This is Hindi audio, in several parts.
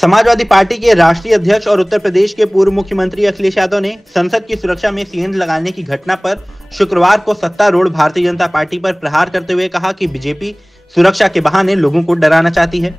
समाजवादी पार्टी के राष्ट्रीय अध्यक्ष और उत्तर प्रदेश के पूर्व मुख्यमंत्री अखिलेश यादव ने संसद की सुरक्षा में सीएन लगाने की घटना पर शुक्रवार को सत्तारूढ़ भारतीय जनता पार्टी पर प्रहार करते हुए कहा कि बीजेपी सुरक्षा के बहाने लोगों को डराना चाहती है।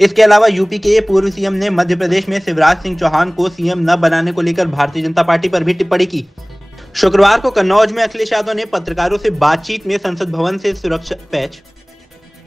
इसके अलावा यूपी के पूर्व सीएम ने मध्य प्रदेश में शिवराज सिंह चौहान को सीएम न बनाने को लेकर भारतीय जनता पार्टी पर भी टिप्पणी की। शुक्रवार को कन्नौज में अखिलेश यादव ने पत्रकारों से बातचीत में संसद भवन से सुरक्षा पैच।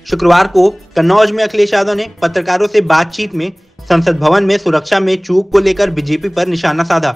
शुक्रवार को कन्नौज में अखिलेश यादव ने पत्रकारों से बातचीत में संसद भवन में सुरक्षा में चूक को लेकर बीजेपी पर निशाना साधा।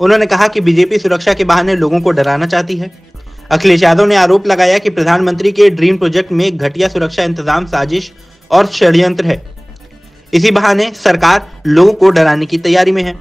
उन्होंने कहा कि बीजेपी सुरक्षा के बहाने लोगों को डराना चाहती है। अखिलेश यादव ने आरोप लगाया कि प्रधानमंत्री के ड्रीम प्रोजेक्ट में घटिया सुरक्षा इंतज़ाम, साजिश और षड्यंत्र है। इसी बहाने सरकार लोगों को डराने की तैयारी में है।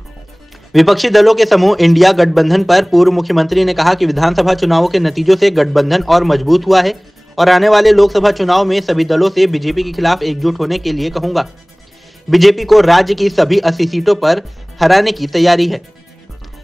विपक्षी दलों के समूह इंडिया गठबंधन पर पूर्व मुख्यमंत्री ने कहा कि विधानसभा चुनावों के नतीजों से गठबंधन और मज़बूत हुआ है और आने वाले लोकसभा चुनाव में सभी दलों से बीजेपी के खिलाफ एकजुट होने के लिए कहूँगा। बीजेपी को राज्य की सभी अस्सी सीटों पर हराने की तैयारी है।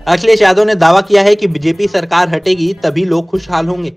अखिलेश यादव ने दावा किया है कि बीजेपी सरकार हटेगी, तभी लोग खुशहाल होंगे।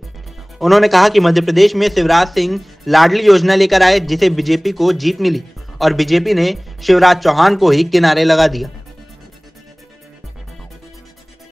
उन्होंने कहा कि मध्य प्रदेश में शिवराज सिंह लाडली योजना लेकर आए, जिसे बीजेपी को जीत मिली और बीजेपी ने शिवराज चौहान को ही किनारे लगा दिया।